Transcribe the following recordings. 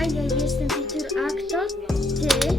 Ja jestem Peter Akto, ty.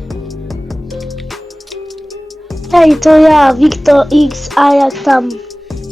Hej, to ja, Wiktor X, a jak tam?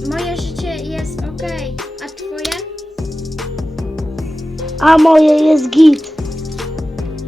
Moje życie jest ok, a twoje? A moje jest git.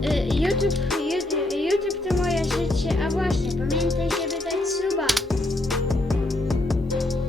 Y, YouTube, YouTube, YouTube to moje życie, a właśnie, pamiętaj, żeby dać suba.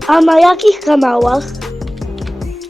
A na jakich kanałach?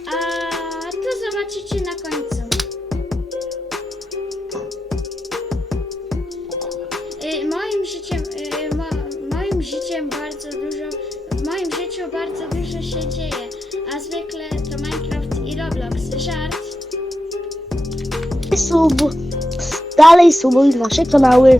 A to zobaczycie na końcu. Życiu bardzo dużo się dzieje, a zwykle to Minecraft i Roblox. Żart. Sub. Dalej subuj nasze kanały.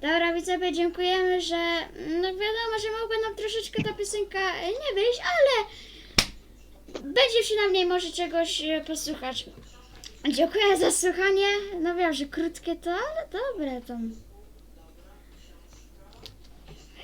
Dobra, widzowie, dziękujemy, że no wiadomo, że mogła nam troszeczkę ta piosenka e, nie wyjść, ale będzie przynajmniej może czegoś e, posłuchać. Dziękuję za słuchanie. No wiem, że krótkie to, ale dobre to.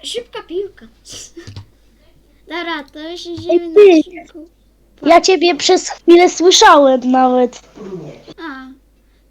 Szybka piłka. Dobra, to się dzieje na Ej, ty. odcinku. Ja ciebie przez chwilę słyszałem nawet. A,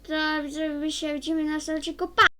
to widzowie, się widzimy na odcinku. Pa!